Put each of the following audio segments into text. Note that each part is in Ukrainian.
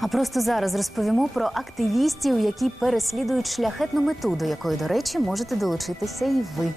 А просто зараз розповімо про активістів, які переслідують шляхетну мету, до якої, до речі, можете долучитися і ви.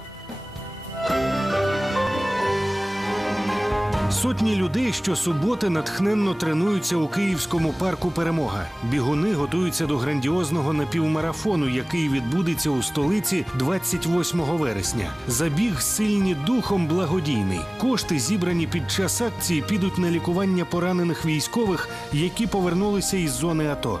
Сотні людей щосуботи натхненно тренуються у київському парку Перемога. Бігуни готуються до грандіозного напівмарафону, який відбудеться у столиці 28 вересня. Забіг сильні духом благодійний. Кошти, зібрані під час акції, підуть на лікування поранених військових, які повернулися із зони АТО.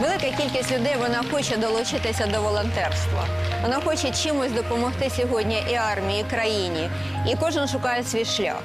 Велика кількість людей вона хоче долучитися до волонтерства. Вона хоче чимось допомогти сьогодні і армії, і країні. І кожен шукає свій шлях.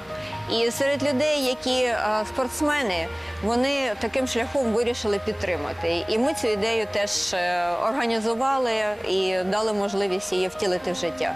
І серед людей, які е, спортсмени, вони таким шляхом вирішили підтримати. І ми цю ідею теж е, організували і дали можливість її втілити в життя.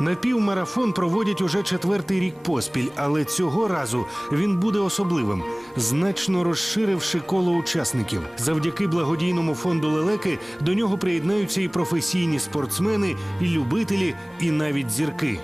Напівмарафон проводять уже четвертий рік поспіль, але цього разу він буде особливим, значно розширивши коло учасників. Завдяки благодійному фонду лелеки до нього приєднаються і професійні спортсмени, і любителі, і навіть зірки.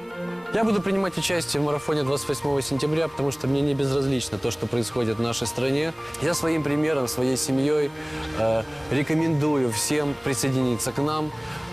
Я буду принимать участие в марафоне 28 сентября, потому что мне не безразлично то, что происходит в нашей стране. Я своим примером, своей семьей э, рекомендую всем присоединиться к нам,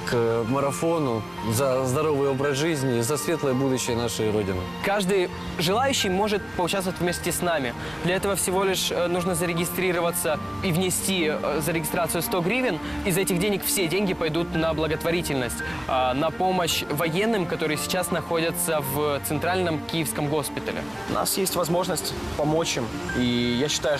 к марафону за здоровый образ жизни за светлое будущее нашей Родины. Каждый желающий может поучаствовать вместе с нами. Для этого всего лишь э, нужно зарегистрироваться и внести э, за регистрацию 100 гривен. Из этих денег все деньги пойдут на благотворительность, а, на помощь военным, которые сейчас находятся в центральном киевском госпитале. У нас есть возможность помочь им, и я считаю,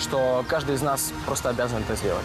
что каждый из нас просто обязан это сделать.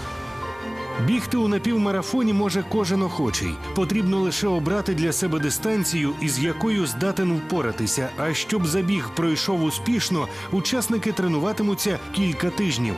Бігти у напівмарафоні може кожен охочий. Потрібно лише обрати для себе дистанцію, із якою здатен впоратися. А щоб забіг пройшов успішно, учасники тренуватимуться кілька тижнів.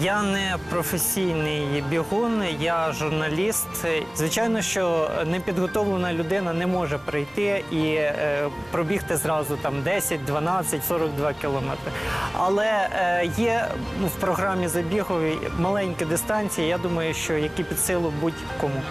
Я не професійний бігун, я журналіст. Звичайно, що непідготовлена людина не може прийти і е, пробігти зразу там 10, 12, 42 кілометри. Але е, є ну, в програмі забіговій маленькі дистанції. Я думаю, що які під силу будь-кому.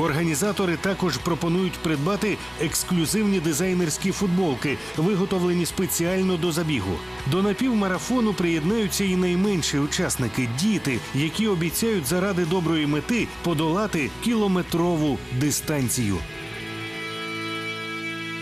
Організатори також пропонують придбати ексклюзивні дизайнерські футболки, виготовлені спеціально до забігу. До напівмарафону приєднаються і найменші учасники діти, які обіцяють заради доброї мети подолати кілометрову дистанцію.